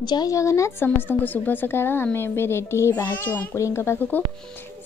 ଜୟ ଜଗନ୍ନାଥ ସମସ୍ତଙ୍କୁ ଶୁଭ ସକାଳ ଆମେ ଏବେ ରେଡ଼ି ହେଇ ବାହାରିଛୁ ଅଙ୍କୁରୀଙ୍କ ପାଖକୁ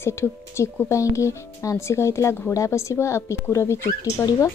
ସେଠୁ ଚିକୁ ପାଇଁକି ମାନସିକ ହେଇଥିଲା ଘୋଡ଼ା ବସିବ ଆଉ ପିକୁର ବି ଚୁଟି ପଡ଼ିବ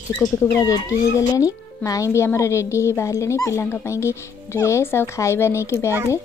ଚିକୁ ପିକୁ ପୁରା ରେଡ଼ି ହେଇଗଲେଣି ମାଇଁ ବି ଆମର ରେଡ଼ି ହେଇ ବାହାରିଲେଣି ପିଲାଙ୍କ ପାଇଁକି ଡ୍ରେସ୍ ଆଉ ଖାଇବା ନେଇକି ବ୍ୟାଗ୍ରେ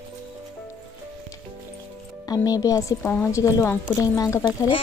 ଆମେ ଏବେ ଆସି ପହଞ୍ଚିଗଲୁ ଅଙ୍କୁରୀ ମାଆଙ୍କ ପାଖରେ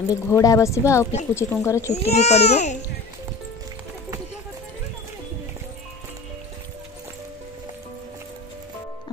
ଏବେ ଘୋଡ଼ା ବସିବ ଆଉ ପିକୁ ଚିକୁଙ୍କର ଚୁଟି ବି ପଡ଼ିବ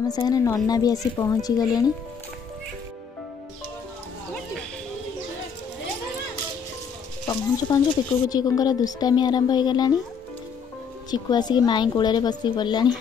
ଆମ ସାଙ୍ଗରେ ନନା ବି ଆସି ପହଞ୍ଚି ଗଲେଣି ପହଞ୍ଚୁ ପହଞ୍ଚୁ ପିକୁକୁ ଚିକୁଙ୍କର ଦୁଷ୍ଟାମି ଆରମ୍ଭ ହେଇଗଲାଣି ଚିକୁ ଆସିକି ମାଇଁ କୋଳରେ ବସି ପଡ଼ିଲାଣି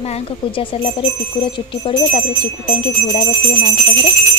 ମାଆଙ୍କ ପୂଜା ସରିଲା ପରେ ପିକୁର ଚୁଟି ପଡ଼ିବ ତାପରେ ଚିକୁ ପାଇଁକି ଘୋଡ଼ା ବସିବ ମାଆଙ୍କ ପାଖରେ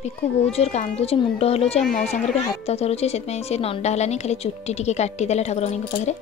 ପିକୁ ବହୁତ ଜୋର କାନ୍ଦୁଛି ମୁଣ୍ଡ ହଲାଉଛି ଆଉ ମୋ ସାଙ୍ଗରେ ବି ହାତ ଧରୁଛି ସେଥିପାଇଁ ସେ ନଣ୍ଡା ହେଲାନି ଖାଲି ଚୁଟି ଟିକେ କାଟିଦେଲା ଠାକୁରାଣୀଙ୍କ ପାଖରେ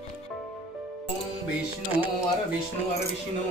विष्णु अर विष्णु अर विष्णु।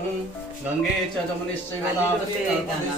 गंगे च सिंधु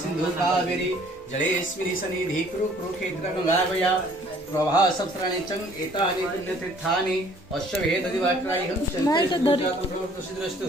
सिन्धु कावेरी जलेश्वरी सनिधि कुरु कुरुक्षेत्र गङ्गावया प्रभा सप्तराणि च एतानि पुण्यतीर्थानि अस्य भेददिवाक्रायहं चन्द्रस्तु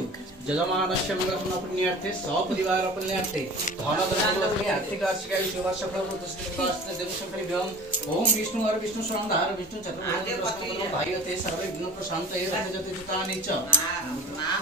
यजमानस्य मङ्गलपुण्य पुण्यार्थे सपरिवार पुण्यार्थे धनधनलक्ष्मी आर्थिकार्षिकाय शिवसफलप्रतिष्ठितवास्ते देवशङ्करिभ्यम् ॐ विष्णु हर विष्णु स्वामधार विष्णु चतुर्भुज भायते, सर्वे विघ्न प्रशान्त रजति चितानि च।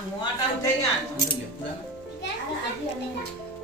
मुआटा उठे ज्ञान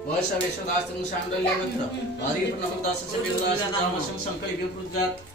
वर्ष विश्वदास वर्षवेशदास्तं शाण्डल्यमन्त्र हरिप्रणवदासस्य वेददासं रामसं सङ्कल्प्यपुजात् शिवसङ्गमस्तु पूर्णाङ्ग पूर्णवासितं गदास्तं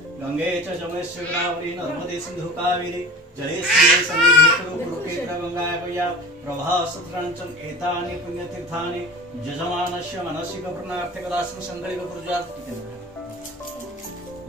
गंगे च जमुनेश्वर गोदावरी नर्मदे सिंधु कावेरी जलेस्मिन् सन्निधि कुरु कुरुक्षेत्र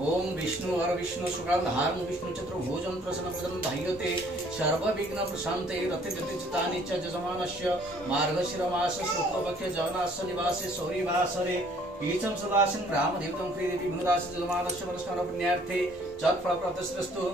ओम विष्णु, हर विष्णु शुक्लां धारं विष्णु चतुर्भुजं प्रसन्नप्रदं धायते, सर्वविघ्न प्रशान्ते रतिजति चितानि च यजमानस्य, मार्गशिरमास शुक्लपक्षे जगन्नाथ निवासे सौरिवासरे ईचम सदाशिं रामदेवतं ह्रीदेवी गुणदास जलमादस्य मनस्मरण पुण्यार्थे चत्फल प्राप्तस्तु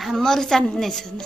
हमर चांदने सुन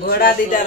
घोड़ा दीदार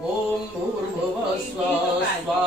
ॐ भूर्भुवः स्वः स्वाहा।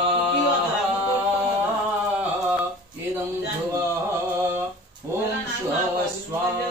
इदं ध्रुवः ॐ स्वः स्वाहा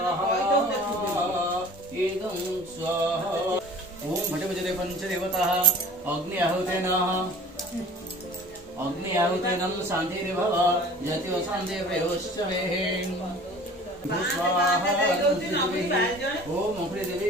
इदं स्वाहा। ॐ भटभजते पञ्चदेवताः अग्नि आहुतेनः अग्नि आहुतेनं शान्तिर्भव यति शान्ति प्रयोश्च वेः स्वाहा ॐ मुखदेवी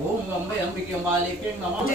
ಓಂ ಅಂಬೆ ಅಂಬಿಕೆ ಮಾಲಿಕೆ ನಮಃ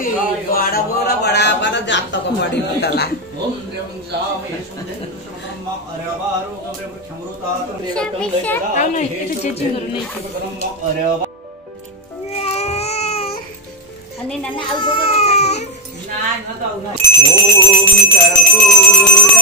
ಬಡ ಬೋರ ಬಡ ಬರ ಜಾತಕ ಮಾಡಿ ಅಂತಲ್ಲ ಓಂ ದ್ರವಂ ಜಾಮೇ ಸುಂದರ ಸುಬ್ರಹ್ಮ ಅರವಾರೋಗ ಬ್ರಹ್ಮೃತಾತ ರೇವತಂ ದೇವತಾ ಆನು ಇದು ಜೇಜಿಂಗರು ನೇ ಬ್ರಹ್ಮ ಅರವ ಅನ್ನೆ ನನ್ನ ಅಲ್ಬೋಗ ನಾ ನಾ ತಾವು ಓಂ ಕರಪೂರ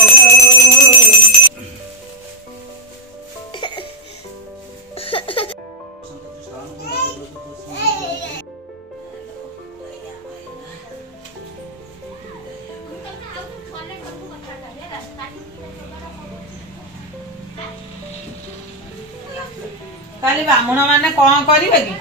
କାଲି ବ୍ରାହ୍ମଣ ମାନେ କଣ କରିବେ କି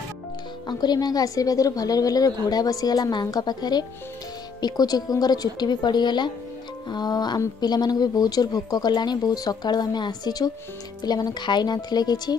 ଅଙ୍କୁରୀ ମାଙ୍କ ଆଶୀର୍ବାଦରୁ ଭଲରେ ଭଲରେ ଘୋଡ଼ା ବସିଗଲା ମାଙ୍କ ପାଖରେ ପିକୁ ଚିକୁଙ୍କର ଚୁଟି ବି ପଡ଼ିଗଲା ଆଉ ଆମ ପିଲାମାନଙ୍କୁ ବି ବହୁତ ଜୋର ଭୋକ କଲାଣି ବହୁତ ସକାଳୁ ଆମେ ଆସିଛୁ ପିଲାମାନେ ଖାଇ ନଥିଲେ କିଛି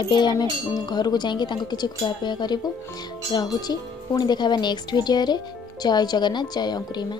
ଏବେ ଆମେ ଘରକୁ ଯାଇକି ତାଙ୍କୁ କିଛି ଖୁଆପିଆ କରିବୁ ରହୁଛି ପୁଣି ଦେଖାହେବା ନେକ୍ସଟ ଭିଡ଼ିଓରେ ଜୟ ଜଗନ୍ନାଥ ଜୟ ଅଙ୍କୁରୀ ମା